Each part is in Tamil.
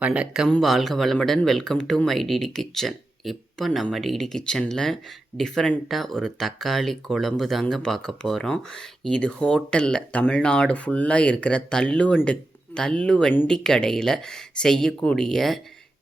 வணக்கம் வாழ்க வளமுடன். Welcome to my DD kitchen இப்போ நம்ம டிடி கிச்சனில் டிஃப்ரெண்ட்டாக ஒரு தக்காளி குழம்பு தாங்க பார்க்க போகிறோம் இது ஹோட்டலில் தமிழ்நாடு ஃபுல்லாக இருக்கிற தள்ளுவண்டு தள்ளுவண்டி கடையில் செய்யக்கூடிய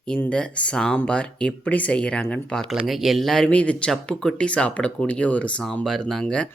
இந்த சாம்பார் எப்படி செய்கிறாங்கன்னு பார்க்கலாங்க. எல்லாருமே இது சப்பு கொட்டி சாப்பிடக்கூடிய ஒரு சாம்பார் தாங்க.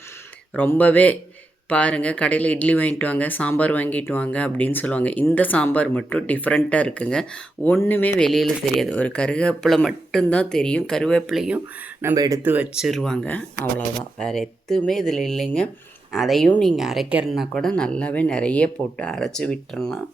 ரொம்பவே பாருங்கள் கடையில் இட்லி வாங்கிட்டு வாங்க சாம்பார் வாங்கிட்டு வாங்க அப்படின்னு சொல்லுவாங்க. இந்த சாம்பார் மட்டும் டிஃப்ரெண்ட்டாக இருக்குங்க. ஒன்றுமே வெளியில் தெரியாது. ஒரு கருவேப்பிலை மட்டும்தான் தெரியும். கருவேப்பிலையும் நம்ம எடுத்து வச்சுருவாங்க. அவ்வளோதான் வேறு எதுவுமே இதில் இல்லைங்க. அதையும் நீங்கள் அரைக்கிறனா கூட நல்லாவே நிறைய போட்டு அரைச்சி விட்டுறலாம்.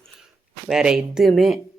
வேறு எதுவுமே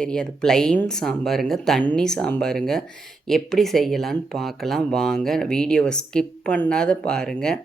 தெரியாது. ப்ளைன் சாம்பாருங்க தண்ணி சாம்பாருங்க. எப்படி செய்யலான்னு பார்க்கலாம். வாங்க வீடியோவை ஸ்கிப் பண்ணாத பாருங்கள்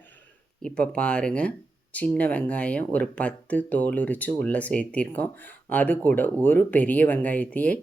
இப்போ பாருங்கள் சின்ன வெங்காயம் ஒரு பத்து தோலுரிச்சு உள்ளே சேர்த்திருக்கோம். அது கூட ஒரு பெரிய வெங்காயத்தையே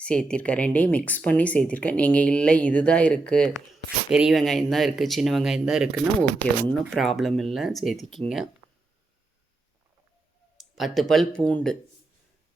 சேர்த்திருக்கேன். ரெண்டையும் மிக்ஸ் பண்ணி சேர்த்திருக்கேன். நீங்கள் இல்லை இது தான் இருக்குது பெரிய வெங்காயம் தான் இருக்குது சின்ன வெங்காயம் தான் இருக்குன்னா ஓகே ஒன்றும் ப்ராப்ளம் இல்லை. சேர்த்திக்கிங்க. பத்து பல் பூண்டு.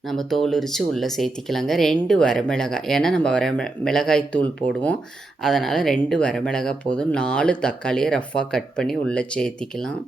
நம்ம தோல் உரித்து உள்ளே சேர்த்திக்கலாங்க. ரெண்டு வரமிளகாய். ஏன்னா நம்ம வர மிளகாய் தூள் போடுவோம். அதனால் ரெண்டு வரமிளகாய் போதும். நாலு தக்காளியை ரஃப்பாக கட் பண்ணி உள்ளே சேர்த்திக்கலாம்.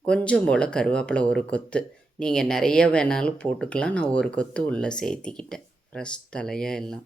கொஞ்சம் போல் கருவேப்பிலை ஒரு கொத்து. நீங்கள் நிறைய வேணாலும் போட்டுக்கலாம். நான் ஒரு கொத்து உள்ளே சேர்த்திக்கிட்டேன். ஃப்ரெஷ் தலையாக எல்லாம்.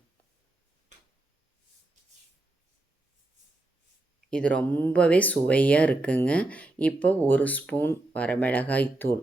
இது ரொம்பவே சுவையாக இருக்குங்க. இப்போ ஒரு ஸ்பூன் வரமிளகாய் தூள்.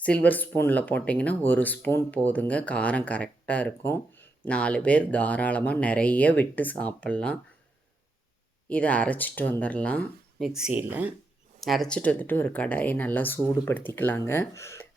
சில்வர் ஸ்பூனில் போட்டிங்கன்னா ஒரு ஸ்பூன் போதுங்க. காரம் கரெக்டாக இருக்கும். நாலு பேர் தாராளமாக நிறைய விட்டு சாப்பிட்லாம். இதை அரைச்சிட்டு வந்துடலாம் மிக்சியில். அரைச்சிட்டு வந்துட்டு ஒரு கடாயை நல்லா சூடுபடுத்திக்கலாங்க.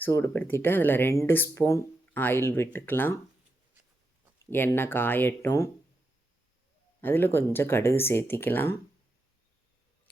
சூடுபடுத்திட்டு அதில் ரெண்டு ஸ்பூன் ஆயில் விட்டுக்கலாம். எண்ணெய் காயட்டும். அதில் கொஞ்சம் கடுகு சேர்த்திக்கலாம்.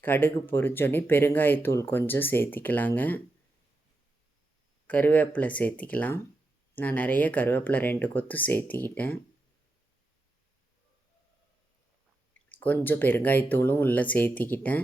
கடுகு பொரிஞ்சோடனே பெருங்காயத்தூள் கொஞ்சம் சேர்த்திக்கலாங்க. கருவேப்பிலை சேர்த்திக்கலாம். நான் நிறைய கருவேப்பிலை ரெண்டு கொத்து சேர்த்திக்கிட்டேன். கொஞ்சம் பெருங்காயத்தூளும் உள்ளே சேர்த்திக்கிட்டேன்.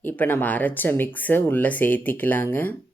இப்போ நம்ம அரைச்ச மிக்ஸை உள்ளே சேர்த்திக்கலாங்க.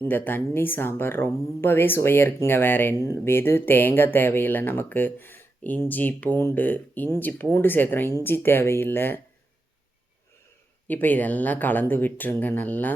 இந்த தண்ணி சாம்பார் ரொம்பவே சுவையாக இருக்குங்க. வேறு என் எதுவும் தேங்காய் தேவையில்லை நமக்கு. இஞ்சி பூண்டு இஞ்சி பூண்டு சேர்த்துறோம் இஞ்சி தேவையில்லை. இப்போ இதெல்லாம் கலந்து விட்டுருங்க நல்லா.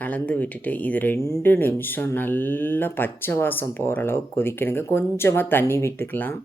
கலந்து விட்டுட்டு இது ரெண்டு நிமிஷம் நல்லா பச்சை வாசம் போகிற அளவுக்கு கொதிக்கணுங்க. கொஞ்சமாக தண்ணி விட்டுக்கலாம்.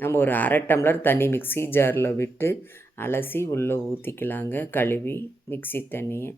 நம்ம ஒரு அரை டம்ளர் தண்ணி மிக்சி ஜாரில் விட்டு அலசி உள்ளே ஊற்றிக்கலாங்க கழுவி மிக்சி தண்ணியை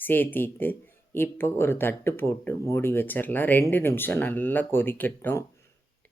சேர்த்திட்டு இப்போ ஒரு தட்டு போட்டு மூடி வச்சிடலாம் ரெண்டு நிமிஷம் நல்லா கொதிக்கட்டும்.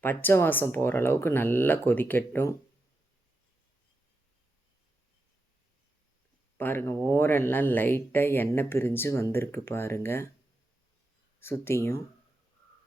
பச்சை வாசம் போகிற அளவுக்கு நல்லா கொதிக்கட்டும். பாருங்கள் ஓரெல்லாம் லைட்டாக எண்ணெய் பிரிஞ்சு வந்திருக்கு பாருங்கள் சுற்றியும்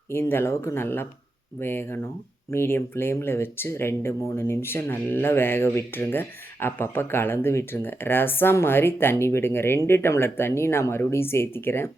இந்த அளவுக்கு நல்லா வேகணும். மீடியம் ஃப்ளேமில் வச்சு ரெண்டு மூணு நிமிஷம் நல்லா வேக விட்டுருங்க. அப்பப்போ கலந்து விட்டுருங்க. ரசம் மாதிரி தண்ணி விடுங்க. ரெண்டு டம்ளர் தண்ணி நான் மறுபடியும் சேர்த்திக்கிறேன்.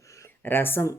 ரசம்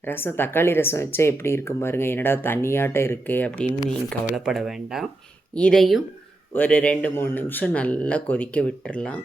ரசம் தக்காளி ரசம் வச்சா எப்படி இருக்கும் பாருங்கள் என்னடா தண்ணியாட்டம் இருக்கே அப்படின்னு நீங்கள் கவலைப்பட வேண்டாம். இதையும் ஒரு ரெண்டு மூணு நிமிஷம் நல்லா கொதிக்க விட்டுடலாம்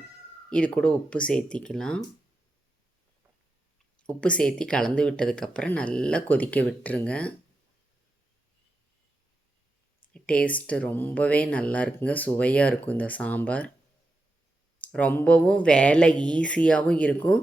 இது கூட உப்பு சேர்த்திக்கலாம். உப்பு சேர்த்தி கலந்து விட்டதுக்கப்புறம் நல்லா கொதிக்க விட்டுருங்க. டேஸ்ட்டு ரொம்பவே நல்லா இருக்குங்க சுவையாக இருக்கும் இந்த சாம்பார். ரொம்பவும் வேலை ஈஸியாகவும் இருக்கும்.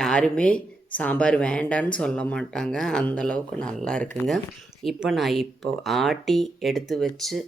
யாருமே சாம்பார் வேண்டான்னு சொல்ல மாட்டாங்க. அந்தளவுக்கு நல்லா இருக்குங்க இப்போ நான் இப்போ ஆட்டி எடுத்து வச்சு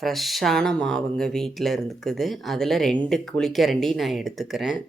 ஃப்ரெஷ்ஷான மாவுங்க வீட்டில் இருந்துக்குது. அதில் ரெண்டு குழிக்கரண்டி நான் எடுத்துக்கிறேன்.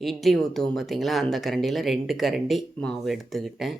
இட்லி ஊற்றுவோம் பார்த்திங்களா அந்த கரண்டியில் ரெண்டு கரண்டி மாவு எடுத்துக்கிட்டேன்.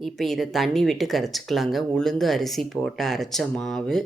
இப்போ இதை தண்ணி விட்டு கரைச்சிக்கலாங்க. உளுந்து அரிசி போட்டு அரைச்ச மாவு.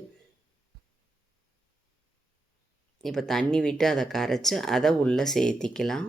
இப்போ தண்ணி விட்டு அதை கரைச்சி அதை உள்ளே சேர்த்திக்கலாம்.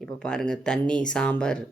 இப்போ பாருங்கள் தண்ணி சாம்பார்.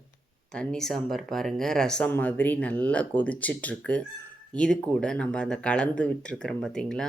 தண்ணி சாம்பார் பாருங்கள் ரசம் மாதிரி நல்லா கொதிச்சிட்ருக்கு. இது கூட நம்ம அந்த கலந்து விட்டுருக்குறோம் பார்த்திங்களா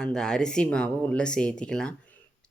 அந்த அரிசி மாவை உள்ளே சேர்த்திக்கலாம்.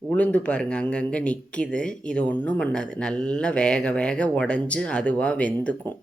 உளுந்து பாருங்கள் அங்கங்கே நிற்கிது இது ஒன்றும் பண்ணாது. நல்லா வேக வேக உடஞ்சி அதுவாக வெந்துக்கும்.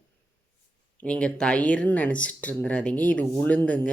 நீங்கள் தயிர்னு நினச்சிட்டு இருந்துடாதீங்க இது உளுந்துங்க.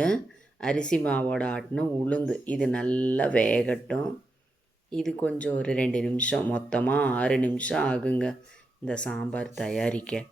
அரிசி மாவோட ஆட்டின உளுந்து. இது நல்லா வேகட்டும். இது கொஞ்சம் ஒரு ரெண்டு நிமிஷம். மொத்தமாக ஆறு நிமிஷம் ஆகுங்க. இந்த சாம்பார் தயாரிக்க.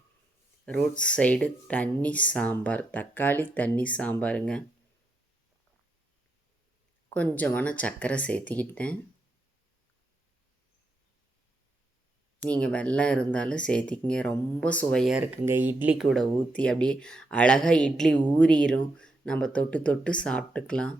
ரோட் சைடு தண்ணி சாம்பார். தக்காளி தண்ணி சாம்பாருங்க. கொஞ்சமான சர்க்கரை சேர்த்திக்கிட்டேன். நீங்கள் வெள்ளம் இருந்தாலும் சேர்த்திக்கிங்க. ரொம்ப சுவையாக இருக்குங்க. இட்லி கூட ஊற்றி அப்படியே அழகாக இட்லி ஊறிடும் நம்ம தொட்டு தொட்டு சாப்பிட்டுக்கலாம்.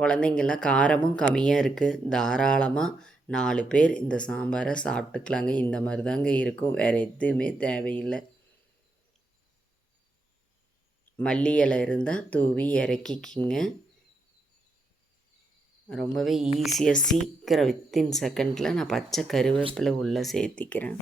குழந்தைங்கெல்லாம் காரமும் கம்மியாக இருக்குது தாராளமாக நாலு பேர் இந்த சாம்பாரை சாப்பிட்டுக்கலாங்க. இந்த மாதிரி தாங்க இருக்கும். வேறு எதுவுமே தேவையில்லை. மல்லி இலை இருந்தால் தூவி இறக்கிக்கிங்க. ரொம்பவே ஈஸியாக சீக்கிரம் வித்தின் செகண்டில் நான் பச்சை கருவேப்பிலை உள்ளே சேர்த்திக்கிறேன்.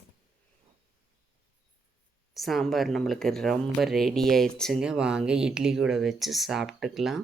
சாம்பார் நம்மளுக்கு ரொம்ப ரெடி ஆயிடுச்சுங்க. வாங்க இட்லி கூட வச்சு சாப்பிட்டுக்கலாம்.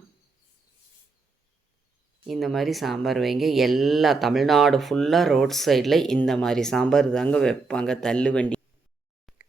இந்த மாதிரி சாம்பார் வைங்க. எல்லா தமிழ்நாடு ஃபுல்லாக ரோட் சைடில் இந்த மாதிரி சாம்பார் தாங்க வைப்பாங்க. தள்ளு வண்டி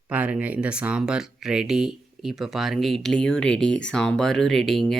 பாருங்கள் இந்த சாம்பார் ரெடி இப்போ பாருங்கள் இட்லியும் ரெடி சாம்பாரும் ரெடிங்க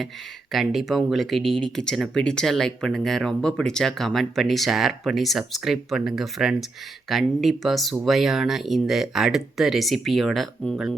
கண்டிப்பாக உங்களுக்கு டிடி கிச்சனை பிடிச்சா லைக் பண்ணுங்கள் ரொம்ப பிடிச்சா கமெண்ட் பண்ணி ஷேர் பண்ணி சப்ஸ்கிரைப் பண்ணுங்கள் ஃப்ரெண்ட்ஸ் கண்டிப்பாக சுவையான இந்த அடுத்த ரெசிபியோட உங்கள்